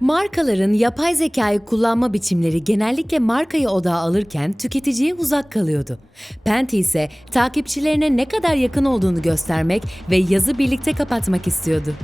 Markaların yapay zekayı kullanma biçimleri genellikle markayı odağa alırken tüketiciye uzak kalıyordu. Penti ise takipçilerine ne kadar yakın olduğunu göstermek ve yazı birlikte kapatmak istiyordu.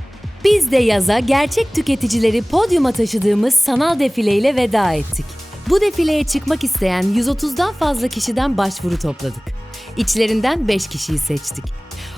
Biz de yaza gerçek tüketicileri podyuma taşıdığımız sanal defileyle veda ettik. Bu defileye çıkmak isteyen 130'dan fazla kişiden başvuru topladık. İçlerinden 5 kişiyi seçtik.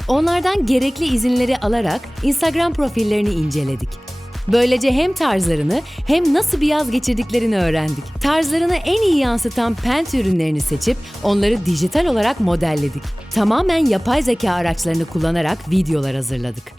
Onlardan gerekli izinleri alarak Instagram profillerini inceledik. Böylece hem tarzlarını hem nasıl bir yaz geçirdiklerini öğrendik. Tarzlarını en iyi yansıtan pent ürünlerini seçip onları dijital olarak modelledik. Tamamen yapay zeka araçlarını kullanarak videolar hazırladık.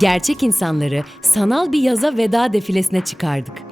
Gerçek insanları sanal bir yaza veda defilesine çıkardık.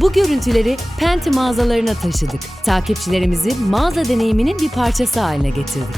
Bu görüntüleri Penti mağazalarına taşıdık. Takipçilerimizi mağaza deneyiminin bir parçası haline getirdik.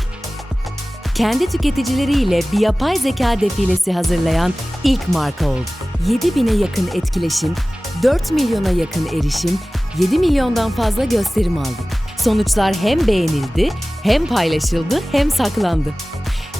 Kendi tüketicileriyle bir yapay zeka defilesi hazırlayan ilk marka olduk. 7000'e yakın etkileşim, 4 milyona yakın erişim, 7 milyondan fazla gösterim aldık. Sonuçlar hem beğenildi, hem paylaşıldı, hem saklandı.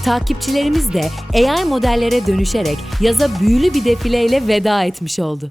Takipçilerimiz de AI modellere dönüşerek yaza büyülü bir defileyle veda etmiş oldu.